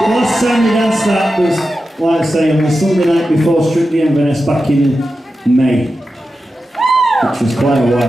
The last time we danced that was, like I say, on the Sunday night before Strictly Inverness back in May, which was quite a while.